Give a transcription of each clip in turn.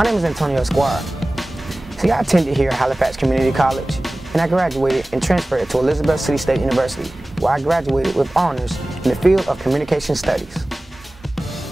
My name is Antonio Esquire. See, I attended here at Halifax Community College, and I graduated and transferred to Elizabeth City State University, where I graduated with honors in the field of communication studies.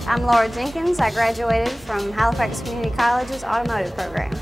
I'm Laura Jenkins. I graduated from Halifax Community College's automotive program.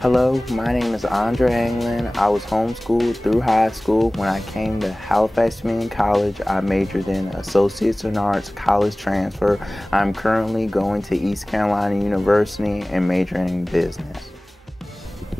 Hello, my name is Andre Anglin. I was homeschooled through high school. When I came to Halifax Community College, I majored in Associates in Arts College Transfer. I'm currently going to East Carolina University and majoring in business.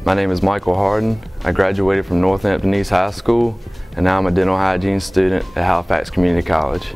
My name is Michael Harden. I graduated from Northampton East High School and now I'm a dental hygiene student at Halifax Community College.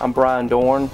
I'm Brian Dorn.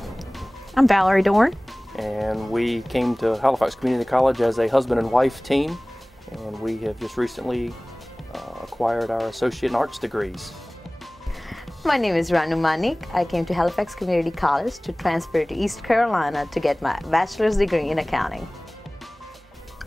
I'm Valerie Dorn and we came to Halifax Community College as a husband and wife team and we have just recently uh, acquired our associate in arts degrees. My name is Ranu Manik. I came to Halifax Community College to transfer to East Carolina to get my bachelor's degree in accounting.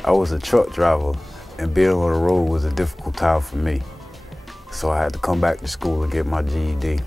I was a truck driver and being on the road was a difficult time for me. So I had to come back to school and get my GED.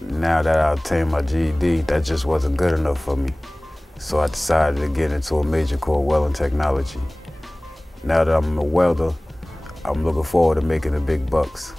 Now that I obtained my GED, that just wasn't good enough for me. So I decided to get into a major called welding technology. Now that I'm a welder, I'm looking forward to making the big bucks.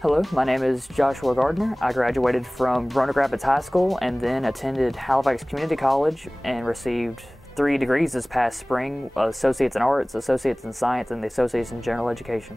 Hello, my name is Joshua Gardner. I graduated from Roanoke Rapids High School and then attended Halifax Community College and received three degrees this past spring, Associates in Arts, Associates in Science, and the Associates in General Education.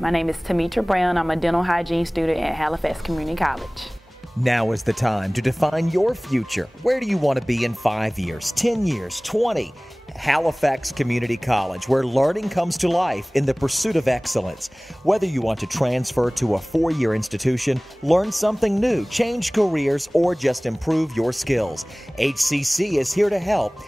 My name is Tamitra Brown. I'm a dental hygiene student at Halifax Community College. Now is the time to define your future. Where do you want to be in five years, 10 years, 20? Halifax Community College, where learning comes to life in the pursuit of excellence. Whether you want to transfer to a four year institution, learn something new, change careers, or just improve your skills, HCC is here to help.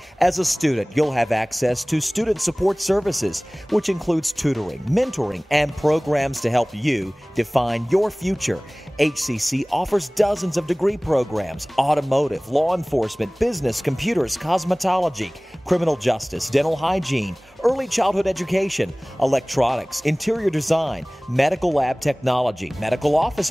As a student, you'll have access to student support services, which includes tutoring, mentoring, and programs to help you define your future. HCC offers dozens of degree programs automotive, law enforcement, business, computers, cosmetology, criminal justice, dental hygiene, early childhood education, electronics, interior design, medical lab technology, medical office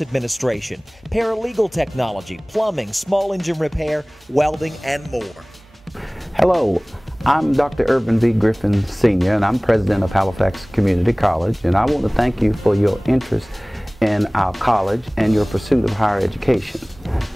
administration, paralegal technology, plumbing, small engine repair, welding, and more. Hello, I'm Dr. Ervin V. Griffin Sr., and I'm president of Halifax Community College, and I want to thank you for your interest in our college and your pursuit of higher education.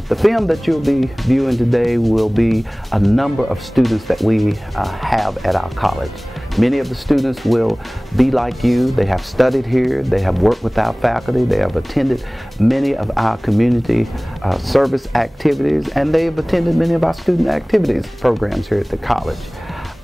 The film that you'll be viewing today will be a number of students that we uh, have at our college. Many of the students will be like you. They have studied here, they have worked with our faculty, they have attended many of our community uh, service activities, and they have attended many of our student activities programs here at the college.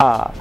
Uh,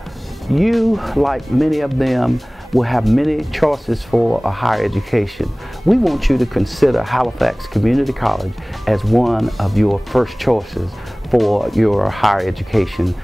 you, like many of them, will have many choices for a higher education. We want you to consider Halifax Community College as one of your first choices for your higher education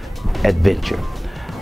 adventure.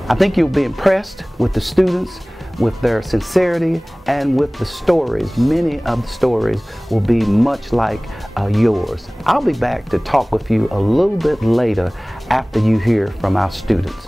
I think you'll be impressed with the students, with their sincerity, and with the stories. Many of the stories will be much like uh, yours. I'll be back to talk with you a little bit later after you hear from our students.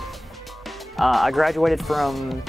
Uh, I graduated from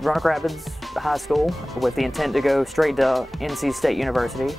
Roanoke Rapids High School with the intent to go straight to NC State University.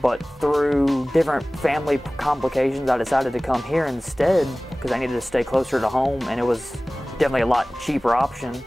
But through different family complications, I decided to come here instead because I needed to stay closer to home and it was definitely a lot cheaper option.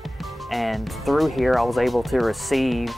And through here, I was able to receive,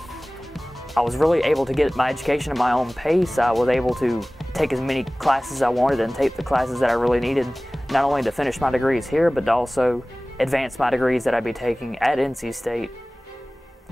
I was really able to get my education at my own pace. I was able to take as many classes as I wanted and take the classes that I really needed, not only to finish my degrees here, but also advance my degrees that I'd be taking at NC State.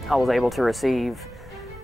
I was able to receive,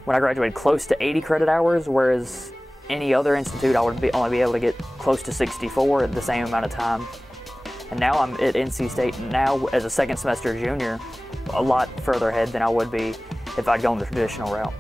when I graduated, close to 80 credit hours, whereas any other institute I would be, only be able to get close to 64 at the same amount of time. And now I'm at NC State now as a second semester junior, a lot further ahead than I would be if I'd gone the traditional route.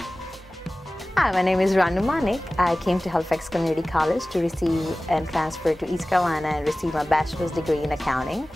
Hi, my name is Ranu Manik. I came to Halifax Community College to receive and transfer to East Carolina and receive my bachelor's degree in accounting.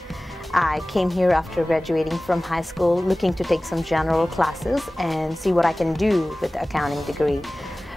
I came here after graduating from high school looking to take some general classes and see what I can do with the accounting degree.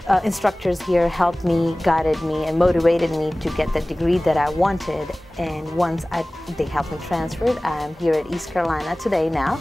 Uh, instructors here helped me, guided me, and motivated me to get the degree that I wanted. And once I, they helped me transfer I'm here at East Carolina today now,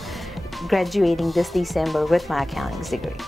graduating this December with my accounting degree.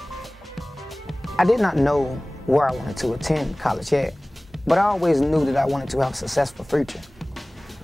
I did not know where I wanted to attend college yet, But I always knew that I wanted to have a successful future.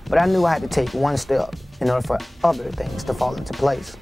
But I knew I had to take one step in order for other things to fall into place.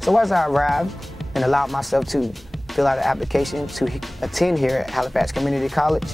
So as I arrived and allowed myself to fill out an application to attend here at Halifax Community College,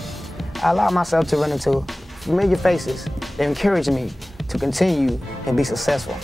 I allowed myself to run into familiar faces that encouraged me to continue and be successful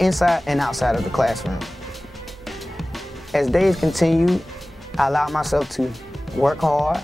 inside and outside of the classroom. As days continued, I allowed myself to work hard,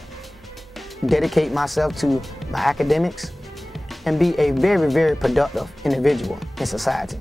dedicate myself to my academics, and be a very, very productive individual in society.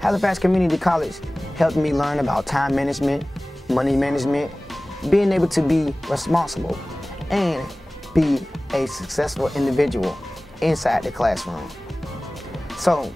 Halifax Community College helped me learn about time management, money management, being able to be responsible, and be a successful individual inside the classroom. So,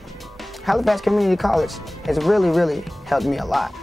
Halifax Community College has really, really helped me a lot.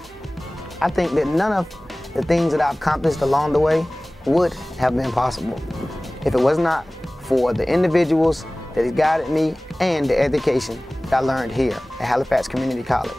I think that none of the things that I've accomplished along the way would have been possible if it was not for the individuals that guided me and the education that I learned here at Halifax Community College.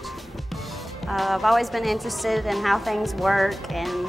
Uh, I've always been interested in how things work and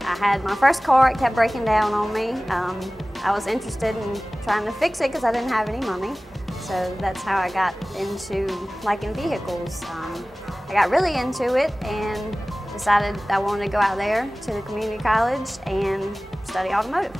I had my first car, it kept breaking down on me. Um, I was interested in trying to fix it because I didn't have any money. So that's how I got into liking vehicles. Um, I got really into it and decided I wanted to go out there to the community college and study automotive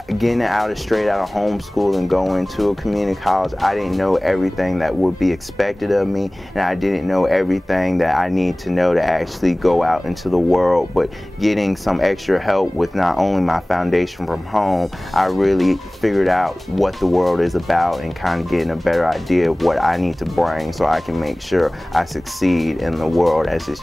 getting out of straight out of homeschool and going to a community college, I didn't know everything that would be expected of me, and I didn't know everything that I need to know to actually go out into the world. But getting some extra help with not only my foundation from home, I really figured out what the world is about and kind of getting a better idea of what I need to bring so I can make sure I succeed in the world as it's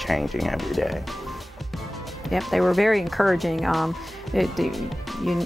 changing every day. Yep, they were very encouraging. Um, it, you,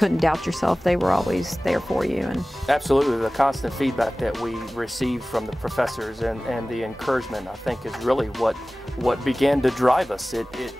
couldn't doubt yourself. They were always there for you. And Absolutely. The constant feedback that we received from the professors and, and the encouragement, I think, is really what what began to drive us. It, it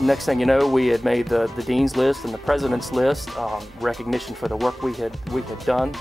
next thing you know, we had made the, the dean's list and the president's list, um, recognition for the work we had we had done.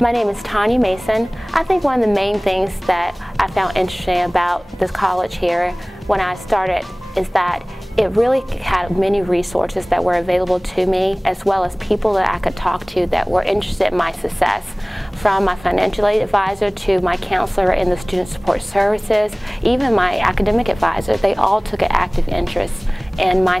My name is Tanya Mason. I think one of the main things that I found interesting about this college here when I started is that it really had many resources that were available to me as well as people that I could talk to that were interested in my success from my financial aid advisor to my counselor in the student support services even my academic advisor they all took an active interest in my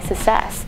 success.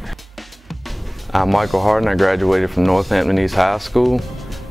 I'm Michael Harden. I graduated from Northampton East High School.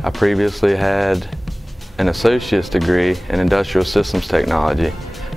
I previously had an associate's degree in industrial systems technology.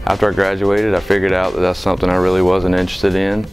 After I graduated, I figured out that that's something I really wasn't interested in.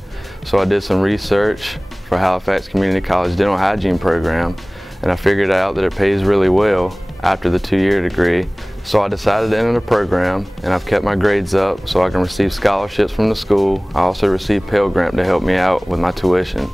So I did some research for Halifax Community College Dental Hygiene Program, and I figured out that it pays really well after the two-year degree. So I decided to enter the program, and I've kept my grades up so I can receive scholarships from the school. I also received Pell Grant to help me out with my tuition.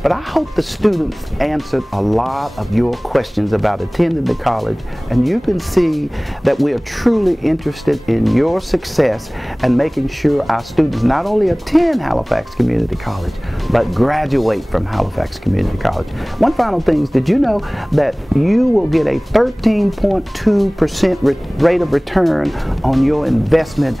But I hope the students answered a lot of your questions about attending the college and you can see that we are truly interested in your success and making sure our students not only attend Halifax Community College but graduate from Halifax Community College. One final thing is, did you know that you will get a 13.2% rate of return on your investment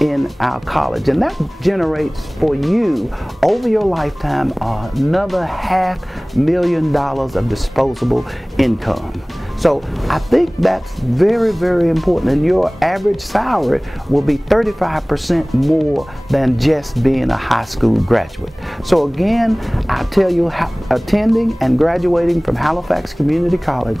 in our college and that generates for you over your lifetime another half million dollars of disposable income. So I think that's very, very important. And your average salary will be 35% more than just being a high school graduate. So again, I tell you, attending and graduating from Halifax Community College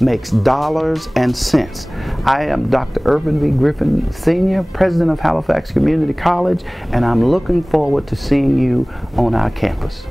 makes dollars and cents. I am Dr. Ervin V. Griffin, Senior, President of Halifax Community College, and I'm looking forward to seeing you on our campus.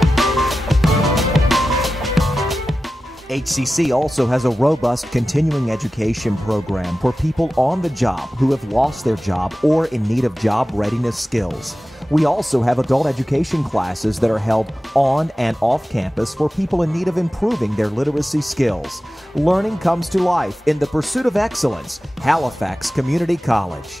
HCC also has a robust continuing education program for people on the job who have lost their job or in need of job readiness skills. We also have adult education classes that are held on and off campus for people in need of improving their literacy skills. Learning comes to life in the pursuit of excellence, Halifax Community College.